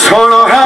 सुनो है